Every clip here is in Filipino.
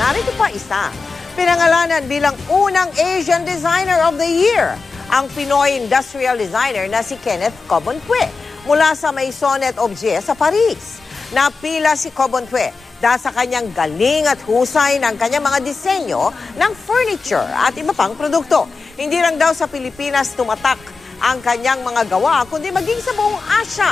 narito pa isa. Pinangalanan bilang unang Asian Designer of the Year ang Pinoy industrial designer na si Kenneth Cobonque mula sa Maisonnet Objet sa Paris. Napila si Cobonque dahil sa kanyang galing at husay ng kanyang mga disenyo ng furniture at iba pang produkto. Hindi lang daw sa Pilipinas tumatak ang kanyang mga gawa, kundi maging sa buong Asya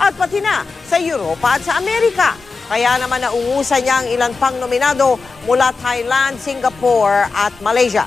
at pati na sa Europa at sa Amerika. Kaya naman naungusan niya ang ilan pang nominado mula Thailand, Singapore at Malaysia.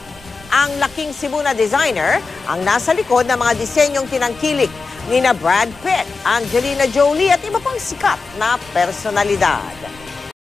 Ang laking Cebu designer ang nasa likod ng mga disenyong tinangkilik ni na Brad Pitt, Angelina Jolie at iba pang sikat na personalidad.